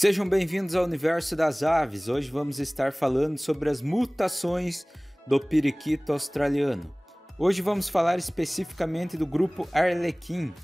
Sejam bem-vindos ao universo das aves. Hoje vamos estar falando sobre as mutações do periquito australiano. Hoje vamos falar especificamente do grupo Arlequim.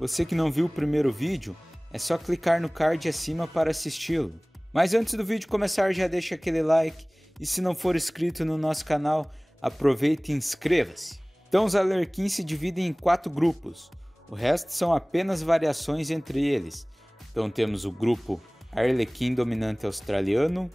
Você que não viu o primeiro vídeo, é só clicar no card acima para assisti-lo. Mas antes do vídeo começar, já deixa aquele like e se não for inscrito no nosso canal, aproveite e inscreva-se. Então os Arlequim se dividem em quatro grupos. O resto são apenas variações entre eles. Então temos o grupo Arlequim dominante australiano,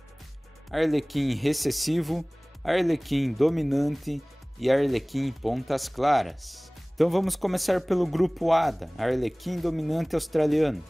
Arlequim recessivo, Arlequim dominante e Arlequim pontas claras. Então vamos começar pelo grupo ADA, Arlequim dominante australiano.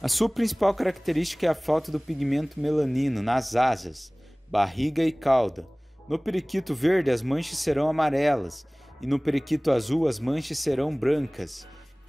A sua principal característica é a falta do pigmento melanino nas asas, barriga e cauda. No periquito verde as manchas serão amarelas e no periquito azul as manchas serão brancas.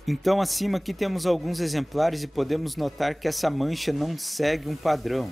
Então acima aqui temos alguns exemplares e podemos notar que essa mancha não segue um padrão.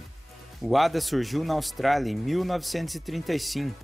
O Ada surgiu na Austrália em 1935.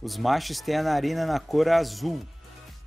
Os machos têm a narina na cor azul.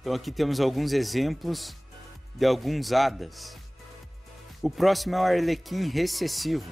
Então aqui temos alguns exemplos de alguns hadas. O próximo é o arlequim recessivo.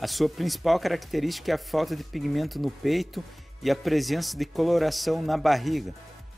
A sua principal característica é a falta de pigmento no peito e a presença de coloração na barriga,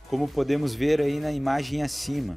como podemos ver aí na imagem acima.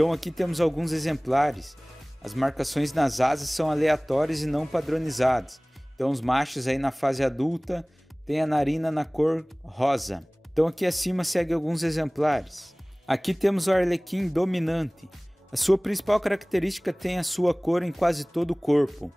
Então aqui temos alguns exemplares. As marcações nas asas são aleatórias e não padronizadas. Então os machos aí na fase adulta têm a narina na cor rosa. Então aqui acima segue alguns exemplares. Aqui temos o arlequim dominante. A sua principal característica tem a sua cor em quase todo o corpo,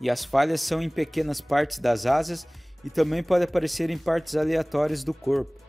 e as falhas são em pequenas partes das asas e também pode aparecer em partes aleatórias do corpo,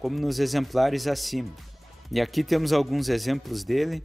como nos exemplares acima. E aqui temos alguns exemplos dele.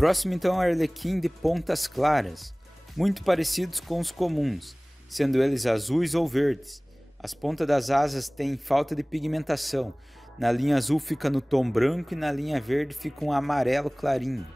Próximo então é o arlequim de pontas claras, muito parecidos com os comuns, sendo eles azuis ou verdes. As pontas das asas têm falta de pigmentação. Na linha azul fica no tom branco e na linha verde fica um amarelo clarinho,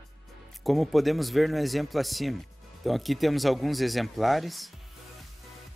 como podemos ver no exemplo acima. Então aqui temos alguns exemplares.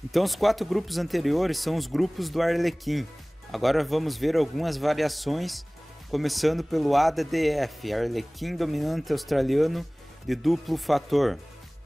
Então os quatro grupos anteriores são os grupos do arlequim. Agora vamos ver algumas variações começando pelo ADDF, Arlequim Dominante Australiano de duplo fator.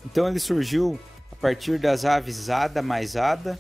Então ele surgiu a partir das aves ADA mais ADA,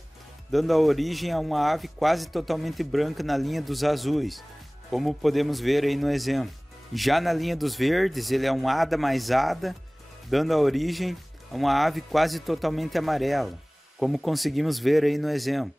dando a origem a uma ave quase totalmente branca na linha dos azuis, como podemos ver aí no exemplo. Já na linha dos verdes, ele é um ADA mais ADA, dando a origem a uma ave quase totalmente amarela, como conseguimos ver aí no exemplo.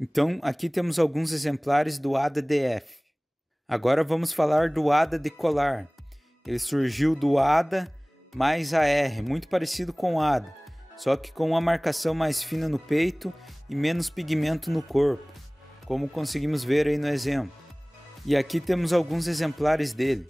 Então, aqui temos alguns exemplares do ADDF. Agora vamos falar do ADA decolar. Ele surgiu do ADA mais AR, muito parecido com o ADA, só que com uma marcação mais fina no peito e menos pigmento no corpo, como conseguimos ver aí no exemplo. E aqui temos alguns exemplares dele.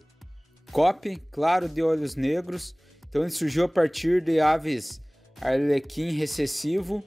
Cop, claro de olhos negros, então ele surgiu a partir de aves arlequim recessivo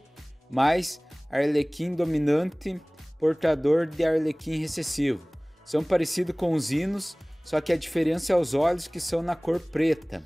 mais arlequim dominante portador de arlequim recessivo. São parecidos com os hinos, só que a diferença é os olhos que são na cor preta.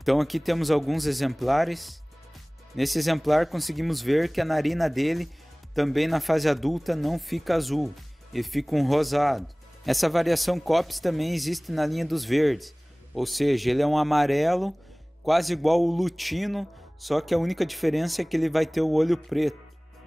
Então aqui temos alguns exemplares. Nesse exemplar conseguimos ver que a narina dele também na fase adulta não fica azul, e fica um rosado. Essa variação COPS também existe na linha dos verdes, ou seja, ele é um amarelo quase igual o lutino, só que a única diferença é que ele vai ter o olho preto.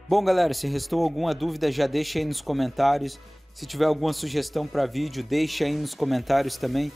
Bom galera, se restou alguma dúvida já deixa aí nos comentários. Se tiver alguma sugestão para vídeo, deixa aí nos comentários também.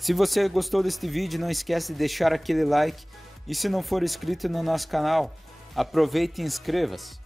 Se você gostou deste vídeo, não esquece de deixar aquele like. E se não for inscrito no nosso canal, aproveite e inscreva-se.